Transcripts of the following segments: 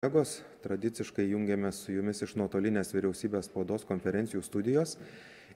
kolegos tradiciškai jungiamės su jumis iš nuotolinės vyriausybės spaudos konferencijų studijos.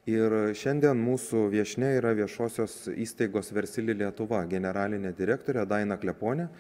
Ir šiandien mūsų viešnia yra viešosios įstaigos versili lietuva generalinė direktorė daina kleponė.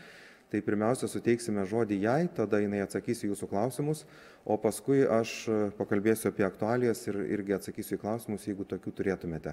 Tai pirmiausia suteiksime žodį jai tada jinai atsakys į jūsų klausimus o paskui aš pakalbėsiu apie aktualijas ir irgi atsakysiu į klausimus jeigu tokių turėtumėte.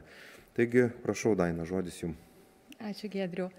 Taigi prašau daina žodis jum. Ačiū Gedriu.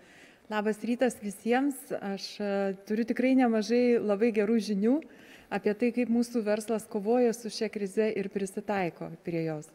Labas rytas visiems. Aš e, turiu tikrai nemažai labai gerų žinių apie tai, kaip mūsų verslas kovoja su šia krize ir prisitaiko prie jos.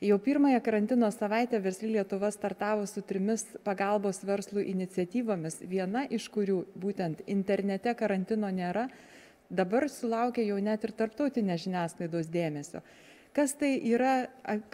Jau pirmąją karantino savaitę Versli Lietuva startavo su trimis pagalbos verslų iniciatyvomis, viena iš kurių būtent internete karantino nėra, dabar sulaukia jau net ir tarptautinės žiniasklaidos dėmesio. Kas tai yra,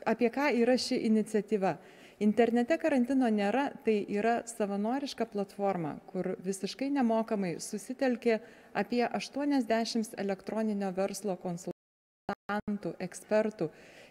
apie ką yra ši iniciatyva? Internete karantino nėra, tai yra savanoriška platforma, kur visiškai nemokamai susitelkė apie 80 elektroninio verslo konsultantų, ekspertų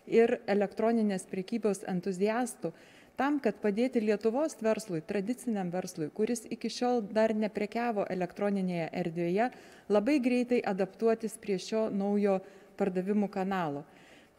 ir elektroninės prekybos entuziastų tam, kad padėti Lietuvos verslui, tradiciniam verslui, kuris iki šiol dar neprekiavo elektroninėje erdvėje, labai greitai adaptuotis prie šio naujo pardavimų kanalo.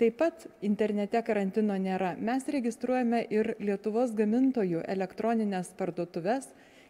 Taip pat internete karantino nėra. Mes registruojame ir Lietuvos gamintojų elektroninės parduotuves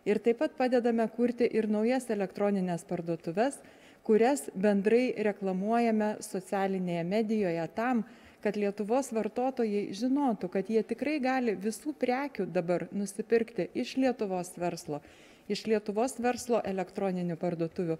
ir taip pat padedame kurti ir naujas elektroninės parduotuves, kurias bendrai reklamuojame socialinėje medijoje tam, kad Lietuvos vartotojai žinotų, kad jie tikrai gali visų prekių dabar nusipirkti iš Lietuvos verslo, iš Lietuvos verslo elektroninių parduotuvių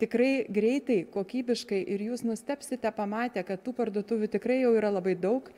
tikrai greitai kokybiškai ir jūs nustebsite pamatę kad tų parduotuvių tikrai jau yra labai daug.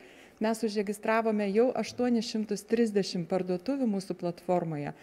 Mes užregistravome jau aštuonis šimtus trisdešim parduotuvių mūsų platformoje.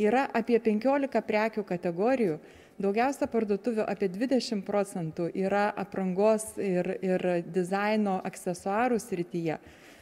Yra apie penkiolika prekių kategorijų daugiausia parduotuvių apie dvidešim procentų yra aprangos ir ir dizaino aksesuarų srityje.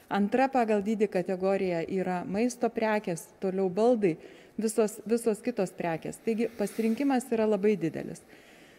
Antra pagal dydį kategorija yra maisto prekės toliau baldai visos visos kitos prekės. Taigi pasirinkimas yra labai didelis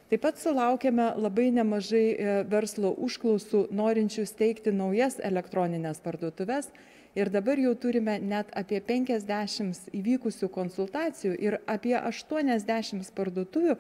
taip pat sulaukėme labai nemažai e, verslo užklausų norinčių steigti naujas elektronines parduotuves ir dabar jau turime net apie penkiasdešims įvykusių konsultacijų ir apie aštuoniasdešims parduotuvių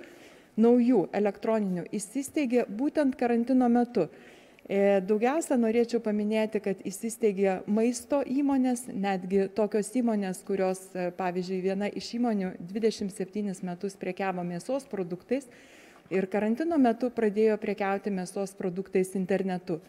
naujų elektroninių įsisteigė būtent karantino metu. E, daugiausia norėčiau paminėti, kad įsisteigė maisto įmonės, netgi tokios įmonės, kurios, e, pavyzdžiui, viena iš įmonių 27 metus prekiavo mėsos produktais, ir karantino metu pradėjo prekiauti mėsos produktais internetu.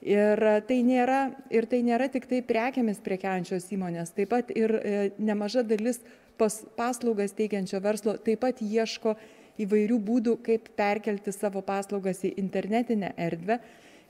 Ir tai nėra, ir tai nėra tik tai prekiamis prekiaujančios įmonės, taip pat ir e, nemaža dalis pas, paslaugas teikiančio verslo taip pat ieško įvairių būdų, kaip perkelti savo paslaugas į internetinę erdvę.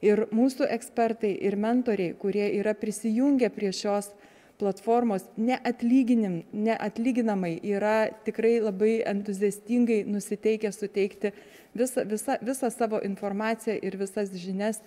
Ir mūsų ekspertai ir mentoriai, kurie yra prisijungę prie šios platformos neatlyginamai yra tikrai labai entuziastingai nusiteikę suteikti visą, visą, visą savo informaciją ir visas žinias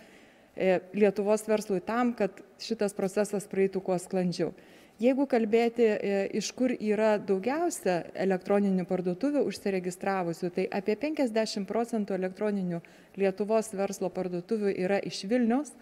e, Lietuvos verslui tam, kad šitas procesas praeitų kuo sklandžiau. Jeigu kalbėti, e, iš kur yra daugiausia elektroninių parduotuvių užsiregistravusių, tai apie 50 procentų elektroninių Lietuvos verslo parduotuvių yra iš Vilniaus,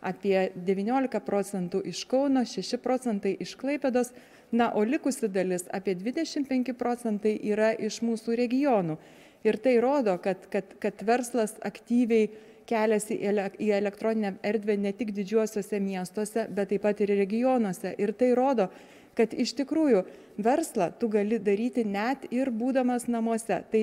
apie 19 procentų iš Kauno, 6 procentai iš Klaipėdos, na, o likusi dalis apie 25 procentai yra iš mūsų regionų. Ir tai rodo, kad, kad, kad verslas aktyviai keliasi į elektroninę erdvę ne tik didžiuosiuose miestuose, bet taip pat ir regionuose. Ir tai rodo, kad iš tikrųjų verslą tu gali daryti net ir būdamas namuose. Tai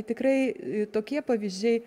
tikrai e, tokie pavyzdžiai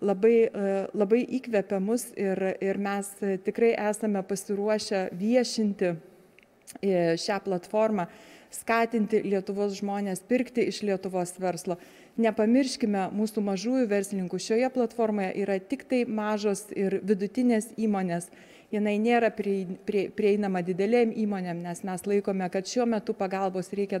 labai, e, labai įkvepia mus ir, ir mes tikrai esame pasiruošę viešinti e, šią platformą, skatinti Lietuvos žmonės pirkti iš Lietuvos verslo. Nepamirškime mūsų mažųjų verslininkų. Šioje platformoje yra tik tai mažos ir vidutinės įmonės. Jis nėra prieinama didelėm įmonėm, nes mes laikome, kad šiuo metu pagalbos reikia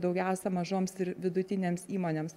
daugiausia mažoms ir vidutinėms įmonėms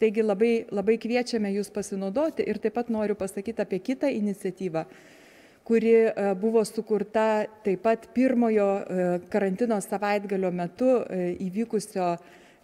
taigi labai labai kviečiame jus pasinaudoti ir taip pat noriu pasakyti apie kitą iniciatyvą kuri e, buvo sukurta taip pat pirmojo e, karantino savaitgalio metu e, įvykusio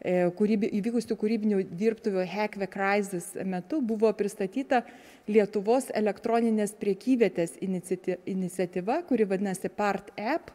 kūrybi, įvykusių kūrybinių dirbtuvių the Crisis metu buvo pristatyta Lietuvos elektroninės priekyvietės iniciatyva, kuri vadinasi Part App,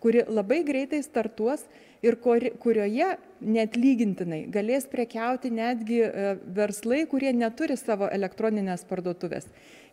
kuri labai greitai startuos ir kurioje neatlygintinai galės prekiauti netgi e, verslai, kurie neturi savo elektroninės parduotuvės.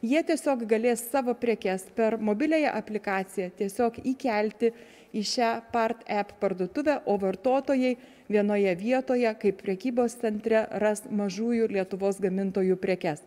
Jie tiesiog galės savo prekes per mobiliąją aplikaciją tiesiog įkelti į šią Part App parduotuvę, o vartotojai vienoje vietoje, kaip prekybos centre, ras mažųjų Lietuvos gamintojų prekes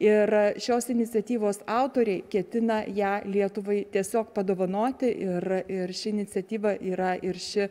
ir šios iniciatyvos autoriai ketina ją lietuvai tiesiog padovanoti ir ir ši iniciatyva yra ir ši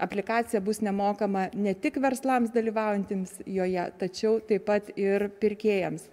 aplikacija bus nemokama ne tik verslams dalyvaujantiems joje tačiau taip pat ir pirkėjams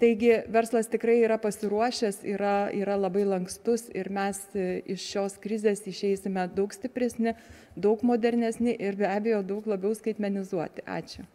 taigi verslas tikrai yra pasiruošęs yra yra labai lankstus ir mes iš šios krizės išeisime daug stipresni daug modernesni ir be abejo daug labiau skaitmenizuoti ačiū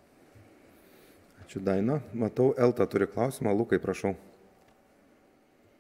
Ačiū Daina. Matau, Elta turi klausimą. Lukai, prašau.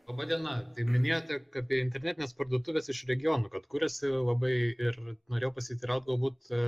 Labadiena. Tai minėjote apie internetinės parduotuvės iš regionų, kad kuriasi labai ir norėjau pasitirauti galbūt, e,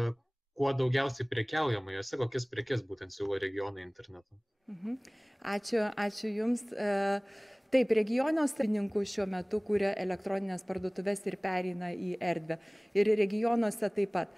kuo daugiausiai prekiaujama juose, kokias prekes būtent siūlo regionai internetu. Mhm. Ačiū, ačiū Jums. E, taip, regiono savininkų šiuo metu kūrė elektroninės parduotuvės ir pereina į erdvę. Ir regionuose taip pat.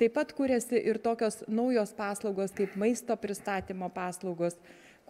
Taip pat kūrėsi ir tokios naujos paslaugos kaip maisto pristatymo paslaugos,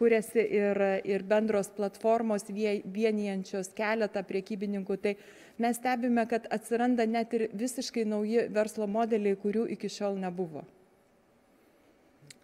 kūrėsi ir, ir bendros platformos vienijančios keletą priekybininkų. Tai mes stebime, kad atsiranda net ir visiškai nauji verslo modeliai, kurių iki šiol nebuvo.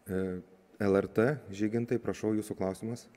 E, LRT, žygintai, prašau jūsų klausimas.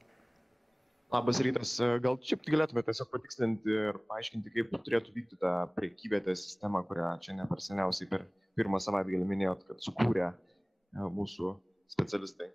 Labas rytas. Gal čia galėtume tiesiog patikslinti ir paaiškinti, kaip turėtų vykti ta priekybėtės sistema, kurią čia ne per seniausiai per pirmą savaitgalį minėjot, kad sukūrė e, mūsų specialistai.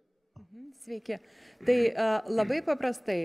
Mhm, sveiki. Tai labai paprastai,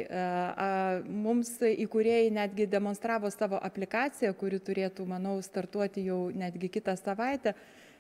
mums įkūrėjai netgi demonstravo savo aplikaciją, kuri turėtų, manau, startuoti jau netgi kitą savaitę.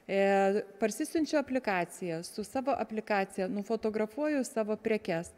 E, parsisiunčiu aplikaciją, su savo aplikacija nufotografuoju savo prekes.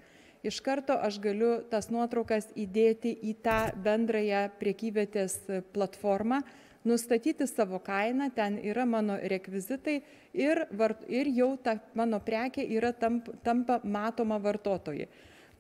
Iš karto aš galiu tas nuotraukas įdėti į tą bendrąją priekybėtės platformą, nustatyti savo kainą, ten yra mano rekvizitai ir, vart, ir jau ta mano prekė yra tamp, tampa matoma vartotojai.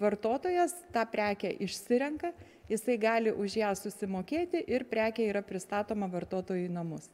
Vartotojas tą prekę išsirenka, jisai gali už ją susimokėti ir prekė yra pristatoma vartotojui namus.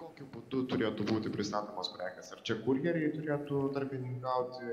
Kokiu būdu turėtų būti pristatomos prekes? Ar čia kurjeriai turėtų tarpininkauti,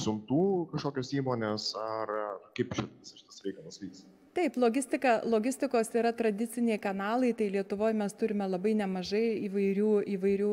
siuntų kažkokios įmonės, ar kaip šitas, šitas reikalas vyks? taip logistika logistikos yra tradiciniai kanalai tai lietuvoj mes turime labai nemažai įvairių įvairių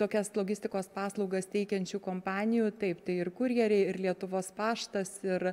tokias logistikos paslaugas teikiančių kompanijų taip tai ir kurjeriai ir lietuvos paštas ir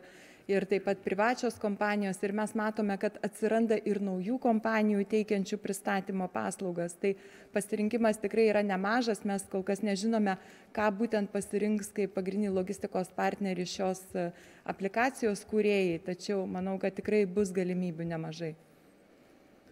ir taip pat privačios kompanijos. Ir mes matome kad atsiranda ir naujų kompanijų teikiančių pristatymo paslaugas. Tai pasirinkimas tikrai yra nemažas. Mes kol kas nežinome ką būtent pasirinks kaip pagrindinį logistikos partnerį šios e, aplikacijos kūrėjai. Tačiau manau kad tikrai bus galimybių nemažai.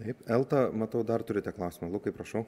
Taip. Elta matau dar turite klausimą. Lukai prašau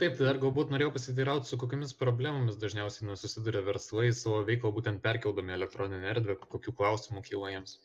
taip tai dar galbūt norėjau pasiteiraut su kokiomis problemomis dažniausiai na susiduria verslai savo veiklą būtent perkeldami elektroninę erdvę kokių klausimų kyla jiems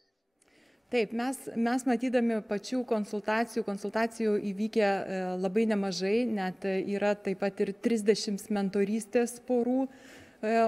Taip, mes, mes matydami pačių konsultacijų, konsultacijų įvykę e, labai nemažai, net yra taip pat ir 30 mentorystės porų e,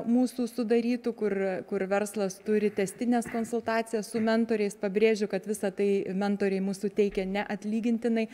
mūsų sudarytų, kur, kur verslas turi testinės konsultacijas su mentoriais. Pabrėžiu, kad visą tai mentoriai mūsų teikia neatlygintinai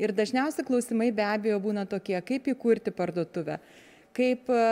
ir dažniausi klausimai be abejo būna tokie kaip įkurti parduotuvę kaip e,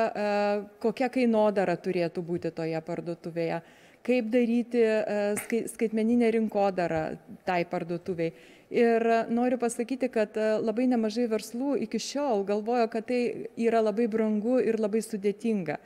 kokia kainodara turėtų būti toje parduotuvėje kaip daryti e, skaitmeninę rinkodarą tai parduotuvei. Ir noriu pasakyti kad e, labai nemažai verslų iki šiol galvojo kad tai yra labai brangu ir labai sudėtinga.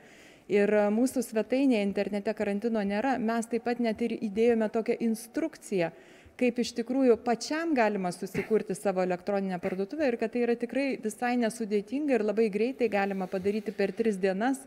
Ir mūsų svetainėje internete karantino nėra. Mes taip pat net ir įdėjome tokią instrukciją kaip iš tikrųjų pačiam galima susikurti savo elektroninę parduotuvę ir kad tai yra tikrai visai nesudėtinga ir labai greitai galima padaryti per tris dienas.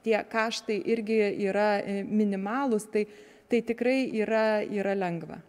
Tie kaštai irgi yra e, minimalūs, tai, tai tikrai yra, yra lengva.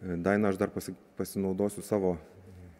Daina, aš dar pasi, pasinaudosiu savo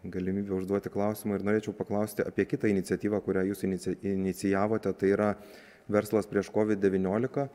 galimybę užduoti klausimą ir norėčiau paklausti apie kitą iniciatyvą, kurią jūs inicijavote, tai yra verslas prieš COVID-19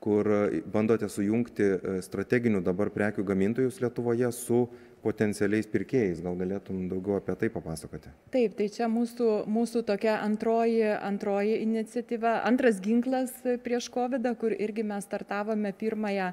kur e, bandote sujungti e, strateginių dabar prekių gamintojus Lietuvoje su potencialiais pirkėjais. Gal galėtum daugiau apie tai papasakoti? Taip, tai čia mūsų, mūsų tokia antroji, antroji iniciatyva, antras ginklas prieš COVID, kur irgi mes startavome pirmąją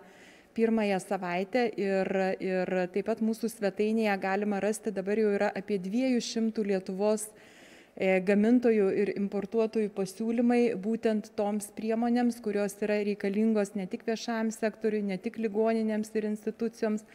pirmąją savaitę ir, ir taip pat mūsų svetainėje galima rasti dabar jau yra apie 200 Lietuvos e, gamintojų ir importuotojų pasiūlymai būtent toms priemonėms, kurios yra reikalingos ne tik viešajam sektoriui, ne tik ligoninėms ir institucijoms,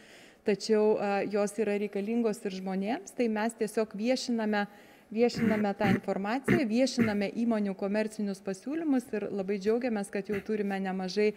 tačiau jos yra reikalingos ir žmonėms. Tai mes tiesiog viešiname viešiname tą informaciją, viešiname įmonių komercinius pasiūlymus ir labai džiaugiamės, kad jau turime nemažai,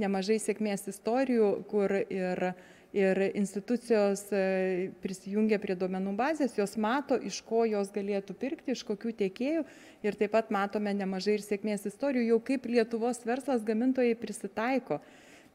nemažai sėkmės istorijų, kur ir, ir institucijos e, prisijungia prie duomenų bazės, jos mato, iš ko jos galėtų pirkti, iš kokių tiekėjų ir taip pat matome nemažai ir sėkmės istorijų, jau kaip Lietuvos verslas gamintojai prisitaiko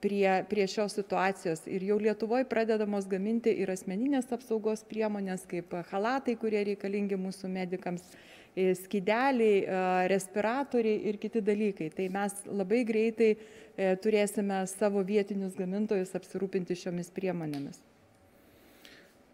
prie, prie šios situacijos. Ir jau Lietuvoje pradedamos gaminti ir asmeninės apsaugos priemonės, kaip halatai, kurie reikalingi mūsų medikams, e, skideliai, e, respiratoriai ir kiti dalykai. Tai mes labai greitai e, turėsime savo vietinius gamintojus apsirūpinti šiomis priemonėmis.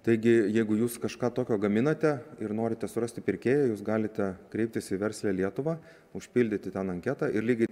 Taigi, jeigu jūs kažką tokio gaminate ir norite surasti pirkėją, jūs galite kreiptis į Verslę Lietuvą, užpildyti ten anketą ir lygiai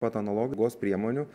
pat analogos priemonių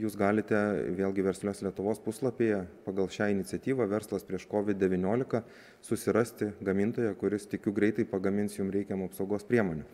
jūs galite vėlgi Verslios Lietuvos puslapyje pagal šią iniciatyvą Verslas prieš COVID-19 susirasti gamintoją, kuris tikiu greitai pagamins jums reikiamų apsaugos priemonių.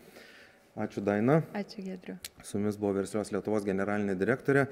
Ačiū Daina. Ačiū Gedriu. Su jumis buvo Verslios Lietuvos generalinė direktorė.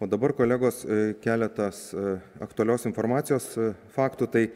O dabar kolegos e, keletas e, aktualios informacijos e, faktų. Tai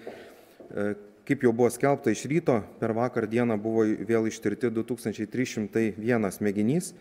kaip jau buvo skelbta iš ryto, per vakar dieną buvo vėl ištirti 2301 mėginys.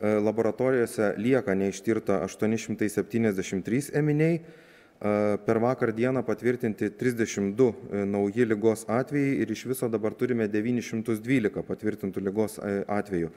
E, laboratorijose lieka neištirta 873 ėminiai. E, per vakar dieną patvirtinti 32 e, nauji lygos atvejai ir iš viso dabar turime 912 patvirtintų lygos atvejų.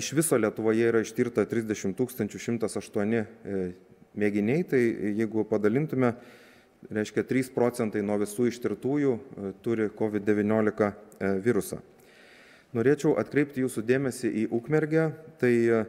Iš viso Lietuvoje yra ištirta 30 108 mėginiai, tai jeigu padalintume, reiškia 3 procentai nuo visų ištirtųjų turi COVID-19 virusą. Norėčiau atkreipti jūsų dėmesį į Ukmergę. Tai e,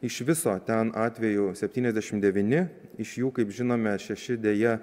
iš viso ten atvejų 79, iš jų, kaip žinome, 6 dėja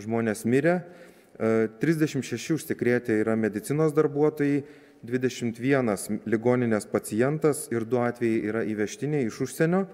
žmonės mirė, 36 e, užsikrėtė yra medicinos darbuotojai, 21 ligoninės pacientas ir 2 atvejai yra įvežtiniai iš užsienio.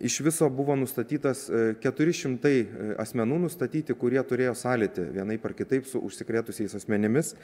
Iš viso buvo nustatytas 400 e, asmenų nustatyti, kurie turėjo sąlytį vienaip ar kitaip su užsikrėtusiais asmenimis,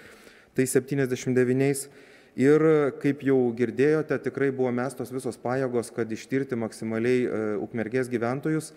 tai 79 ir kaip jau girdėjote tikrai buvo mestos visos pajėgos kad ištirti maksimaliai e, ukmergės gyventojus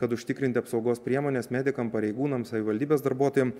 kad užtikrinti apsaugos priemones medikam pareigūnam savivaldybės darbuotojam.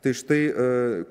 Tai štai e,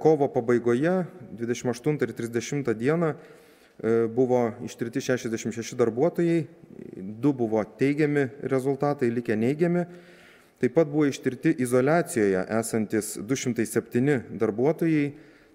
kovo pabaigoje dvidešim aštuntą ir trisdešimtą dieną e, buvo ištirti šešiasdešim šeši darbuotojai du buvo teigiami rezultatai likę neigiami. Taip pat buvo ištirti du šimtai septyni darbuotojai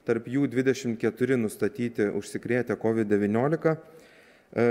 tarp jų 24 nustatyti užsikrėtę COVID-19. E,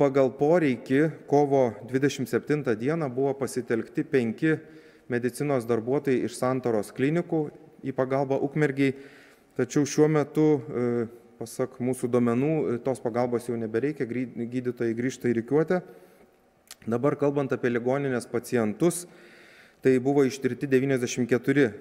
pagal poreikį kovo 27 dieną buvo pasitelkti penki medicinos darbuotojai iš santoros klinikų į pagalbą ukmergiai, tačiau šiuo metu, e, pasak mūsų duomenų, tos pagalbos jau nebereikia, gydytojai grįžta į reikiuotę. Dabar kalbant apie ligoninės pacientus, tai buvo ištirti 94 e,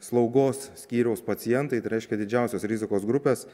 slaugos skyriaus pacientai, tai reiškia didžiausios rizikos grupės,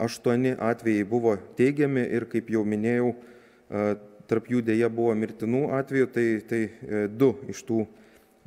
8 atvejai buvo teigiami ir, kaip jau minėjau, e, tarp jų dėja buvo mirtinų atvejų, tai, tai e, du iš tų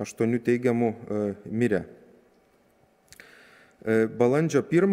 aštuonių teigiamų mirė. Balandžio 1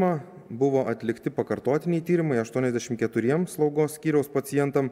buvo atlikti pakartotiniai tyrimai 84 slaugos skyriaus pacientam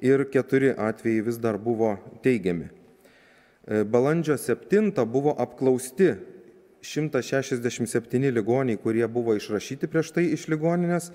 ir 4 atvejai vis dar buvo teigiami. E, balandžio 7 buvo apklausti 167 ligoniai, kurie buvo išrašyti prieš tai iš ligoninės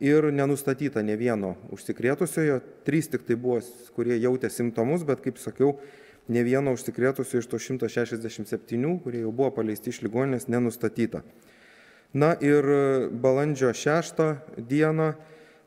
ir nenustatyta ne vieno užsikrėtusiojo, trys tik tai buvo, kurie jautė simptomus, bet kaip sakiau, ne vieno užsikrėtusio iš to 167, kurie jau buvo paleisti iš ligoninės, nenustatyta. Na ir balandžio 6 dieną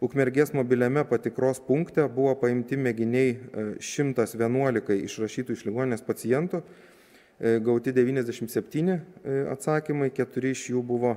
ukmergės mobiliame patikros punkte buvo paimti mėginiai 111 e, išrašytų iš ligoninės pacientų, e, gauti 97 e, atsakymai, 4 iš jų buvo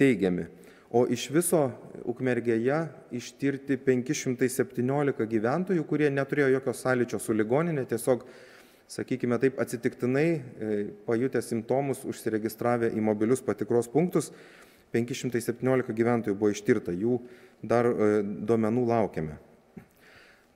teigiami. O iš viso ukmergėje ištirti 517 gyventojų, kurie neturėjo jokio sąlyčio su ligoninė, tiesiog, sakykime taip, atsitiktinai pajutę simptomus užsiregistravę į mobilius patikros punktus, 517 gyventojų buvo ištirta, jų dar e, duomenų laukiame.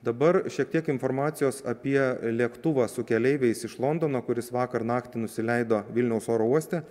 Dabar šiek tiek informacijos apie lėktuvą su keleiviais iš Londono, kuris vakar naktį nusileido Vilniaus oro uoste.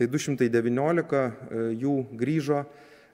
Tai 219 jų grįžo.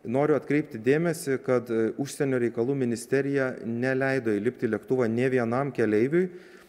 Noriu atkreipti dėmesį, kad užsienio reikalų ministerija neleido įlipti lėktuvą ne vienam keleiviui,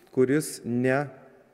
kuris ne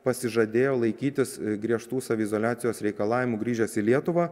pasižadėjo laikytis e, griežtų savizolacijos reikalavimų grįžęs į Lietuvą.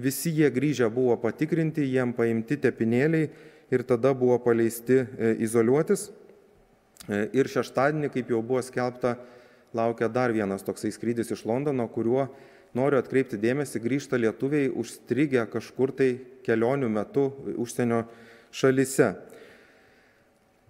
Visi jie grįžę buvo patikrinti, jiem paimti tepinėliai ir tada buvo paleisti e, izoliuotis. E, ir šeštadienį, kaip jau buvo skelbta, laukia dar vienas toksai skrydis iš Londono, kuriuo noriu atkreipti dėmesį, grįžta lietuviai užstrigę kažkur tai kelionių metu užsienio šalise.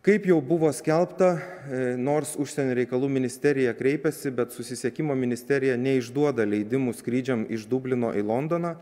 Kaip jau buvo skelbta, e, nors užsienio reikalų ministerija kreipėsi, bet susisiekimo ministerija neišduoda leidimų skrydžiam iš Dublino į Londoną,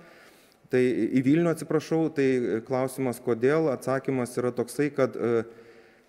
tai į Vilnių atsiprašau, tai klausimas kodėl, atsakymas yra toksai, kad e,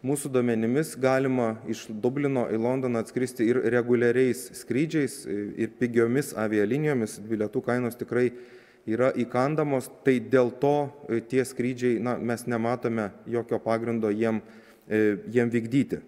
mūsų duomenimis galima iš Dublino į Londoną atskristi ir reguliariais skrydžiais, e, ir pigiomis avialinijomis, bilietų kainos tikrai yra įkandamos, tai dėl to tie skrydžiai, na, mes nematome jokio pagrindo jiem E, jiem vykdyti.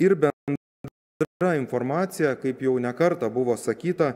Ir bendra informacija, kaip jau nekarta buvo sakyta,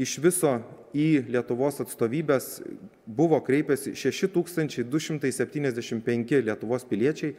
iš viso į Lietuvos atstovybės buvo kreipęsi 6275 Lietuvos piliečiai,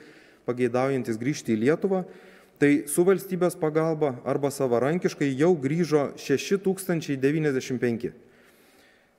pageidaujantis grįžti į Lietuvą. Tai su valstybės pagalba arba savarankiškai jau grįžo 6095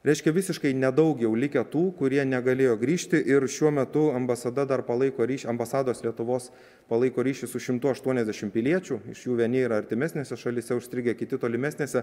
reiškia visiškai nedaug jau likę tų kurie negalėjo grįžti ir šiuo metu ambasada dar palaiko ryšį ambasados lietuvos palaiko ryšį su šimtu aštuoniasdešim piliečių. Iš jų vieni yra artimesnėse šalyse užstrigę kiti tolimesnėse.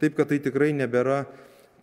Taip kad tai tikrai nebėra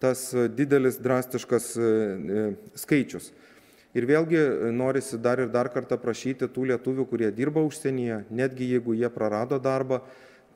tas didelis drastiškas e, e, skaičius. Ir vėlgi norisi dar ir dar kartą prašyti tų lietuvių kurie dirba užsienyje netgi jeigu jie prarado darbą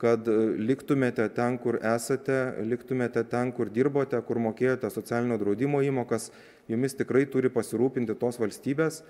kad e, liktumėte ten, kur esate, liktumėte ten, kur dirbote, kur mokėjote socialinio draudimo įmokas, jumis tikrai turi pasirūpinti tos valstybės.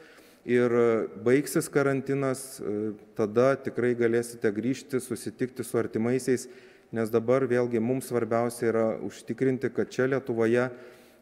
Ir e, baigsis karantinas, e, tada tikrai galėsite grįžti, susitikti su artimaisiais, nes dabar vėlgi mums svarbiausia yra užtikrinti, kad čia Lietuvoje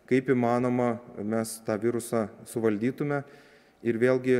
kaip įmanoma mes tą virusą suvaldytume ir vėlgi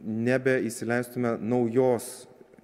nebeįsileistume naujos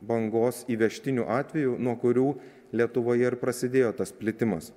bangos įvežtinių atvejų, nuo kurių Lietuvoje ir prasidėjo tas plitimas.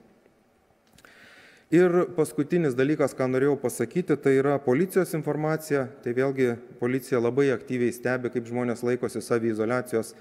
Ir paskutinis dalykas, ką norėjau pasakyti, tai yra policijos informacija. Tai vėlgi policija labai aktyviai stebi, kaip žmonės laikosi saviizolacijos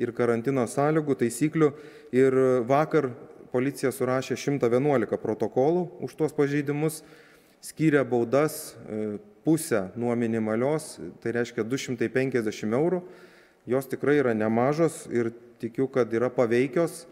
ir karantino sąlygų, taisyklių. Ir vakar policija surašė 111 protokolų už tuos pažeidimus, skyrė baudas e, pusę nuo minimalios, tai reiškia 250 eurų jos tikrai yra nemažos ir tikiu, kad yra paveikios,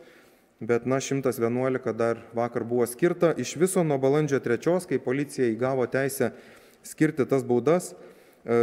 bet na 111 dar vakar buvo skirta. Iš viso nuo balandžio 3, kai policija įgavo teisę skirti tas baudas, e,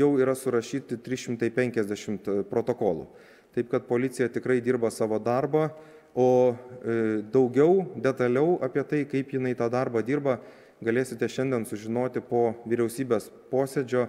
jau yra surašyti 350 protokolų. Taip kad policija tikrai dirba savo darbą, o e, daugiau, detaliau apie tai, kaip jinai tą darbą dirba, galėsite šiandien sužinoti po vyriausybės posėdžio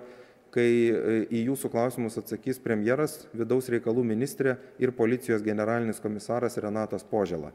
kai e, į jūsų klausimus atsakys premjeras, vidaus reikalų ministrė ir policijos generalinis komisaras Renatas Požela.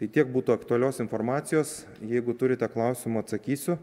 Tai tiek būtų aktualios informacijos. Jeigu turite klausimų, atsakysiu.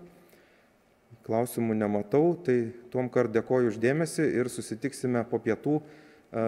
Klausimų nematau, tai tuom kart dėkoju uždėmesi ir susitiksime po pietų e,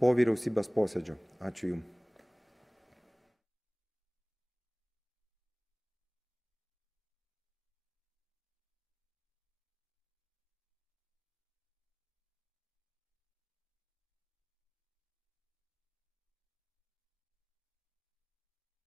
po vyriausybės posėdžio. Ačiū Jums.